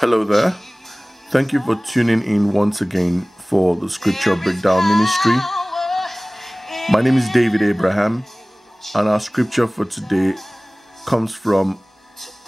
Hello there. Thank you for tuning in once again for the Scripture Breakdown Ministry. My name is David Abraham, and our scripture for today comes from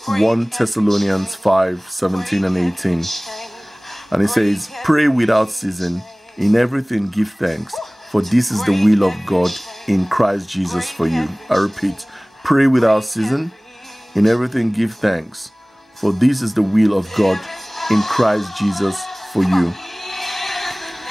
1 Thessalonians 5 17 and 18. And it says, Pray without ceasing, in everything give thanks, for this is the will of God in Christ Jesus for you. I repeat, pray without ceasing, in everything give thanks, for this is the will of God in Christ Jesus for you.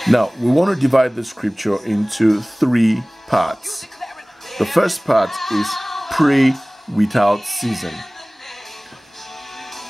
Now, we want to divide the scripture into three parts. The first part is pray without ceasing.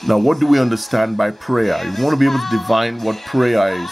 Now, what do we understand by prayer? You want to be able to define what prayer is.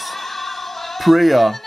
Prayer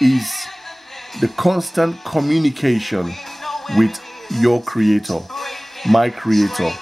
is the constant communication with your Creator, my Creator,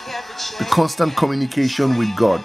the constant communication with God,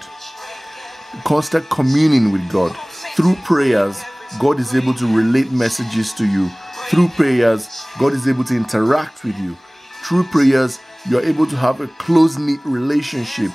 the constant communing with God. Through prayers, God is able to relate messages to you. Through prayers, God is able to interact with you. Through prayers, you're able to have a close knit relationship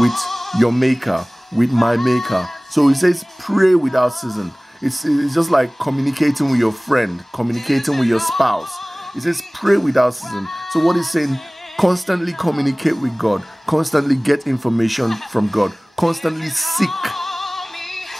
with your Maker, with my Maker. So he says, pray without ceasing. It's, it's just like communicating with your friend, communicating with your spouse. He says, pray without season. So, what he's saying, constantly communicate with God, constantly get information from God, constantly seek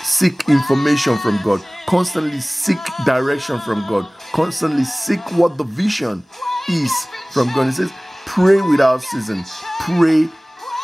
seek information from God, constantly seek direction from God, constantly seek what the vision is from God. He says, pray without ceasing, pray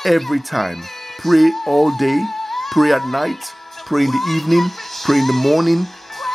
every time, pray all day, pray at night, pray in the evening, pray in the morning,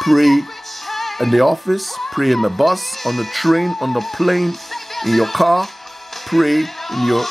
pray in the office, pray in the bus, on the train, on the plane, in your car, pray in your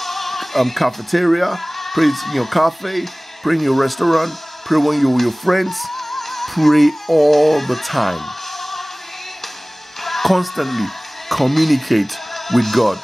um, cafeteria, pray in your cafe, pray in your restaurant, pray when you're with your friends, pray all the time. Constantly communicate with God.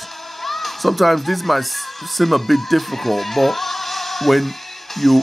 Sometimes this might seem a bit difficult, but when you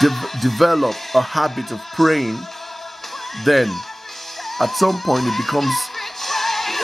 de- develop a habit of praying, then at some point it becomes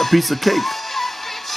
a piece of cake.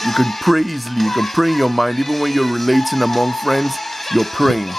You can pray easily, you can pray in your mind, even when you're relating among friends, you're praying.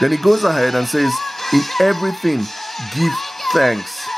Then he goes ahead and says, In everything, give thanks.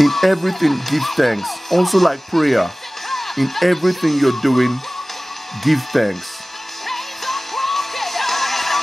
In everything, give thanks. Also, like prayer, in everything you're doing, give thanks.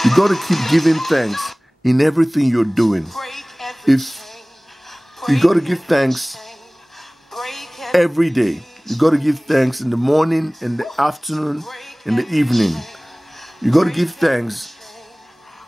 You got to keep giving thanks in everything you're doing. If you got to give thanks every day, you got to give thanks in the morning, in the afternoon, in the evening. You got to give thanks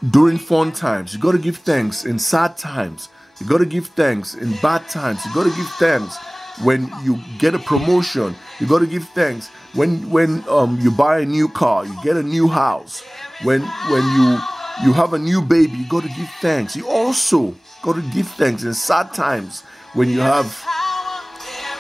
during fun times. You got to give thanks in sad times. You got to give thanks in bad times. You got to give thanks when you get a promotion. You got to give thanks when when um, you buy a new car. You get a new house when when you you have a new baby you got to give thanks you also got to give thanks in sad times when you have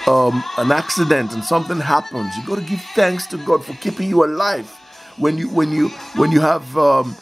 um, an accident and something happens you got to give thanks to god for keeping you alive. When you when you when you have um,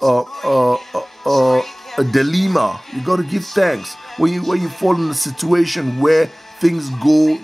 uh, uh, uh, a dilemma you got to give thanks. When you when you fall in a situation where things go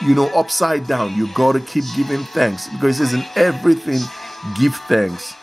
you know upside down you got to keep giving thanks. Because it in everything give thanks.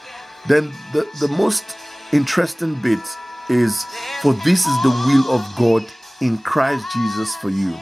Then the, the most interesting bit is for this is the will of God in Christ Jesus for you.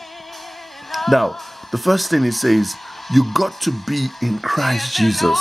Now, the first thing he says, you got to be in Christ Jesus.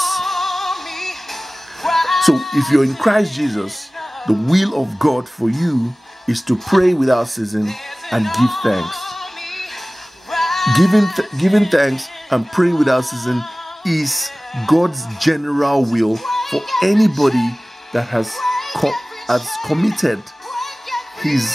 So if you're in Christ Jesus, the will of God for you is to pray without ceasing and give thanks. Giving, th- giving thanks and praying without ceasing is God's general will for anybody that has, co- has committed his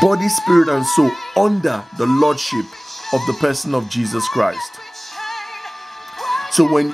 body, spirit, and soul under the lordship of the person of Jesus Christ. So when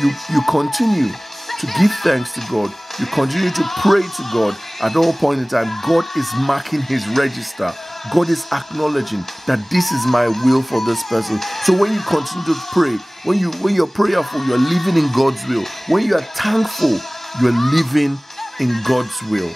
you you continue to give thanks to God, you continue to pray to God at all point in time, God is marking his register. God is acknowledging that this is my will for this person. So when you continue to pray, when you when you're prayerful, you're living in God's will. When you are thankful, you're living in God's will.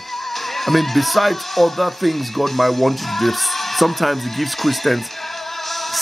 I mean, besides other things God might want to do, sometimes He gives Christians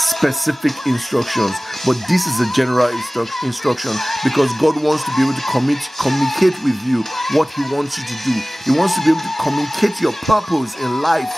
specific instructions. but this is a general instru- instruction because God wants to be able to commit, communicate with you what He wants you to do. He wants to be able to communicate your purpose in life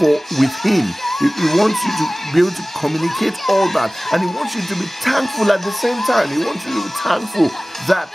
for with Him. He, he wants you to be able to communicate all that, and He wants you to be thankful at the same time. He wants you to be thankful that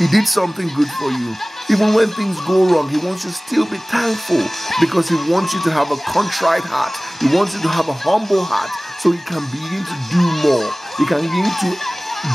He did something good for you. Even when things go wrong, He wants you to still be thankful because He wants you to have a contrite heart. He wants you to have a humble heart so He can begin to do more. He can begin to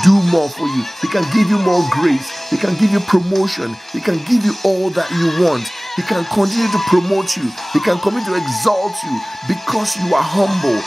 do more for you. He can give you more grace. He can give you promotion. He can give you all that you want. He can continue to promote you. He can continue to exalt you because you are humble.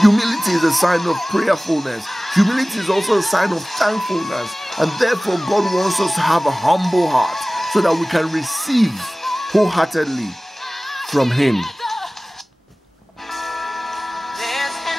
Humility is a sign of prayerfulness. Humility is also a sign of thankfulness. And therefore, God wants us to have a humble heart so that we can receive wholeheartedly from Him.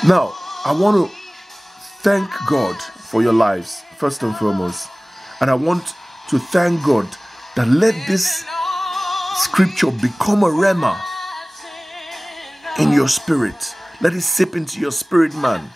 Now, I want to thank God for your lives, first and foremost. And I want to thank God that let this scripture become a rhema in your spirit. Let it seep into your spirit, man,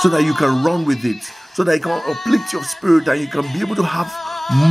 so that you can run with it, so that it can uplift your spirit and you can be able to have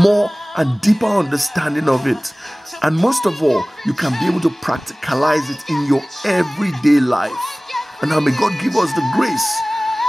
more and deeper understanding of it. And most of all, you can be able to practicalize it in your everyday life. And now may God give us the grace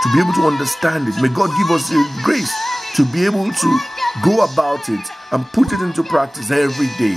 to be able to understand it. May God give us the grace to be able to go about it and put it into practice every day.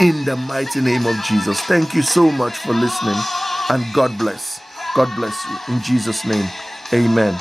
In the mighty name of Jesus. Thank you so much for listening and God bless. God bless you. In Jesus' name, amen.